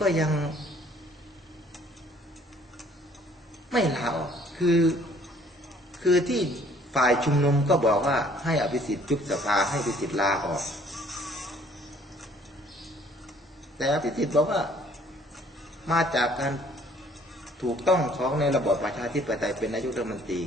ก็ยังไม่ลาออกคือ คือที่ฝ่ายชุมนุมก็บอกว่าให้อภิสิทธิ์ยุบสภาให้อภิสิทธิ์ลาออก แต่อภิสิทธิ์บอกว่ามาจากการถูกต้องของในระบอบประชาธิปไตยเป็นนายกรัฐมนตรี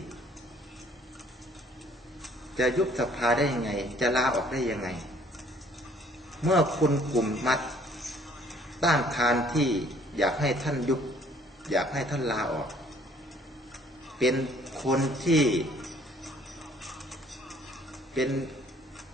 จะยุบสภาได้ยังไง จะลาออกได้ยังไง เมื่อคุณกลุ่มมัด ต้านทานที่อยากให้ท่านยุบอยากให้ท่านลาออก เป็นคนที่ เป็น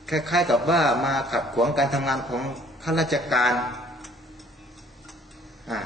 คล้ายๆกับว่ามาขัดขวางการทำงานของข้าราชการอ่า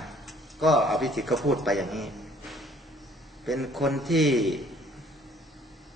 ก็อภิสิทธิ์ก็พูดไปอย่างนี้ เป็นคนที่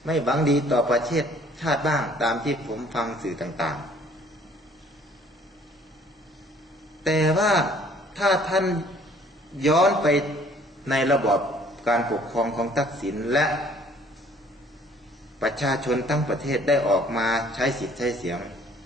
ไม่บังดีต่อประเทศชาติบ้างตามที่ผมฟังสื่อต่างๆ แต่ว่าถ้าท่านย้อนไปในระบอบการปกครองของทักษิณและประชาชนทั้งประเทศได้ออกมาใช้สิทธิ์ใช้เสียง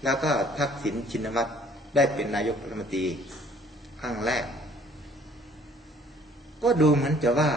แล้วก็ทักษิณชินวัตรได้เป็นนายกรัฐมนตรีครั้งแรก ก็ดูเหมือนจะว่า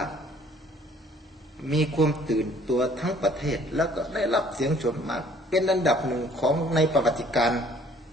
มีความตื่นตัวทั้งประเทศ แล้วก็ได้รับเสียงชมมาก เป็นอันดับหนึ่งของในประวัติการ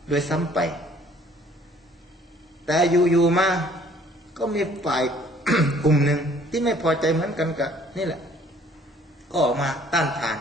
โดยซ้ำไป แต่อยู่ๆมา ก็มีฝ่ายกลุ่มหนึ่งที่ไม่พอใจเหมือนกันกับนี่แหละ ก็ออกมาต้านทาน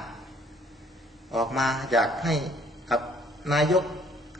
ออกมาอยากให้กับนายก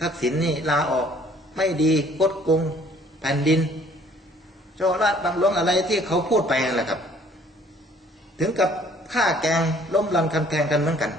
ทักษิณนี่ลาออกไม่ดีกดกงแผ่นดินโจราดบำลงอะไรที่เขาพูดไปนั่นแหละครับ ถึงกับฆ่าแกงล้มลันคันแทงกันเหมือนกัน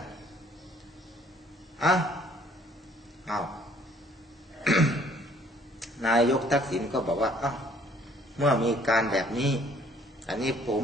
อะเอา นายกทักษิณก็บอกว่าอ้าวเมื่อมีการแบบนี้ อันนี้ผม